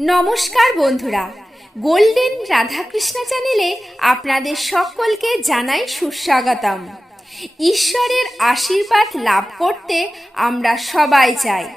নমস্কার বন্ধুরা। গোল্ডেন রাধাকৃষ্ণ চ্যানেলে আপনাদের সকলকে জানাই সুস্বাগতম। ঈশ্বরের আশীর্বাদ লাভ করতে আমরা সবাই চাই।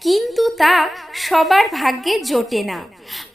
কিন্তু তা সবার ভাগ্যে জোটে না।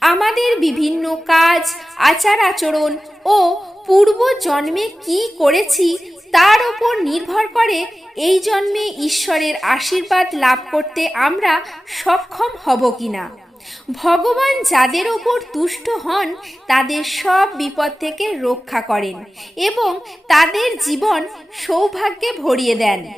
আমাদের বিভিন্ন কাজ, আচার আচরণ ও পূর্ব জন্মে কি করেছি তার ওপর নির্ভর করে এই জন্মে ঈশ্বরের আশীর্বাদ লাভ করতে আমরা সক্ষম হব কিনা। ভগবান যাদের ওপর তুষ্ট হন, তাদের সব বিপদ থেকে রক্ষা করেন এবং তাদের জীবন সৌভাগ্যে ভরিয়ে দেন।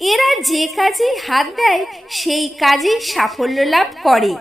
এরা যে কাজেই হাত দেয়, সেই কাজেই সাফল্য লাভ করে।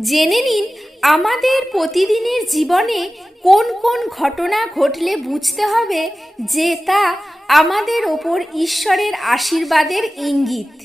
জেনে নিন, আমাদের প্রতিদিনের জীবনে কোন কোন ঘটনা ঘটলে বুঝতে হবে যে তা আমাদের ওপর ঈশ্বরের আশীর্বাদের ইঙ্গিত।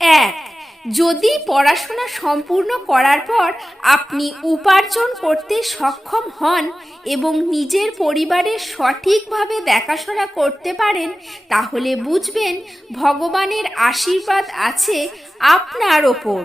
এক যদি পড়াশোনা সম্পূর্ণ করার পর আপনি উপার্জন করতে সক্ষম হন এবং নিজের পরিবারের সঠিকভাবে দেখাশোনা করতে পারেন, তাহলে বুঝবেন ভগবানের আশীর্বাদ আছে আপনার ওপর।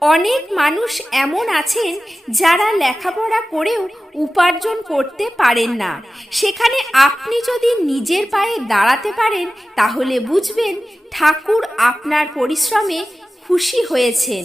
অনেক মানুষ এমন আছেন যারা লেখাপড়া করেও উপার্জন করতে পারেন না। সেখানে আপনি যদি নিজের পায়ে দাঁড়াতে পারেন, তাহলে বুঝবেন ঠাকুর আপনার পরিশ্রমে খুশি হয়েছেন।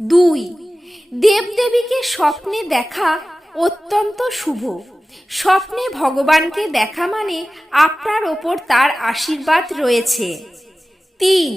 দুই, দেবদেবীকে স্বপ্নে দেখা অত্যন্ত শুভ। স্বপ্নে ভগবানকে দেখা মানে আপনার ওপর তার আশীর্বাদ রয়েছে। তিন,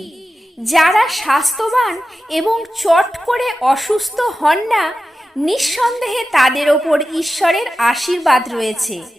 যারা স্বাস্থ্যবান এবং চট করে অসুস্থ হন না, নিঃসন্দেহে তাদের ওপর ঈশ্বরের আশীর্বাদ রয়েছে।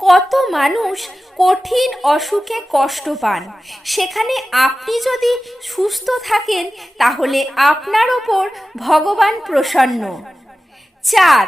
কত মানুষ কঠিন অসুখে কষ্ট পান। সেখানে আপনি যদি সুস্থ থাকেন, তাহলে আপনার ওপর ভগবান প্রসন্ন। চার,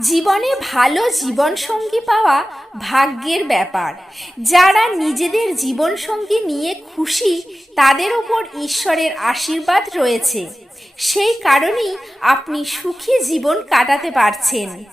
জীবনে ভালো জীবনসঙ্গী পাওয়া ভাগ্যের ব্যাপার। যারা নিজেদের জীবনসঙ্গী নিয়ে খুশি, তাদের ওপর ঈশ্বরের আশীর্বাদ রয়েছে। সেই কারণেই আপনি সুখী জীবন কাটাতে পারছেন।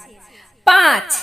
পাঁচ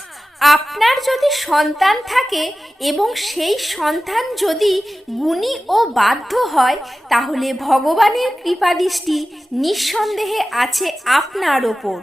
আপনার যদি সন্তান থাকে এবং সেই সন্তান যদি গুণী ও বাধ্য হয়, তাহলে ভগবানের কৃপাদৃষ্টি নিঃসন্দেহে আছে আপনার ওপর।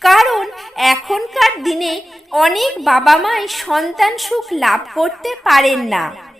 কারণ এখনকার দিনে অনেক বাবা মাই সন্তান সুখ লাভ করতে পারেন না।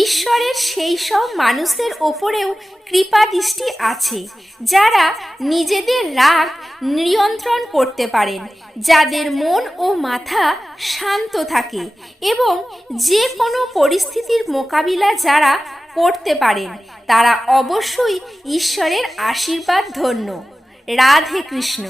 ঈশ্বরের সেই সব মানুষদের ওপরেও কৃপা দৃষ্টি আছে, যারা নিজেদের রাগ নিয়ন্ত্রণ করতে পারেন, যাদের মন ও মাথা শান্ত থাকে এবং যে কোনো পরিস্থিতির মোকাবিলা যারা করতে পারেন, তারা অবশ্যই ঈশ্বরের আশীর্বাদ ধন্য। রাধে কৃষ্ণ।